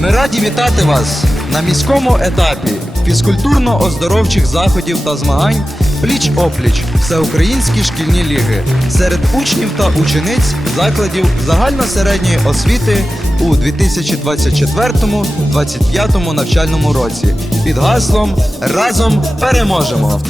Ми раді вітати вас на міському етапі фізкультурно-оздоровчих заходів та змагань пліч-опліч Всеукраїнські шкільні ліги серед учнів та учениць закладів загальносередньої освіти у 2024-2025 навчальному році під гаслом Разом переможемо.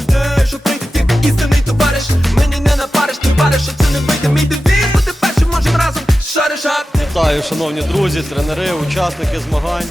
Щоб прийти істинний товариш Мені не напариш, ти вариш, що це не вийде Вітаю, шановні друзі, тренери, учасники змагань.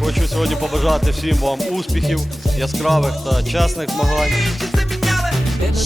Хочу сьогодні побажати всім вам успіхів, яскравих та чесних змагань.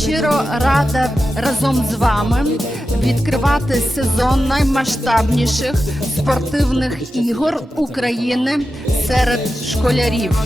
Щиро рада разом з вами відкривати сезон наймасштабніших спортивних ігор України серед школярів.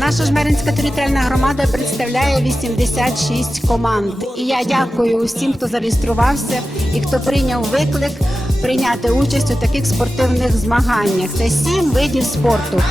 Наша жмеринська територіальна громада представляє 86 команд. І я дякую усім, хто зареєструвався і хто прийняв виклик прийняти участь у таких спортивних змаганнях. Це сім видів спорту.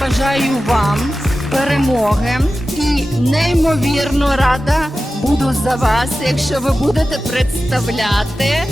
Бажаю вам перемоги і неймовірно рада буду за вас, якщо ви будете представляти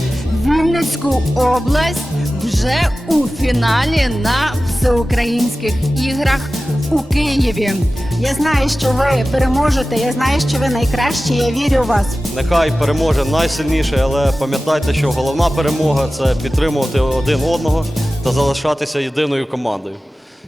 Вінницьку область вже у фіналі на всеукраїнських іграх у Києві. Я знаю, що ви переможете. Я знаю, що ви найкращі. Я вірю в вас. Нехай переможе найсильніший, але пам'ятайте, що головна перемога це підтримувати один одного та залишатися єдиною командою.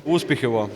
Успіхів вам!